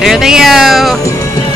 There they go.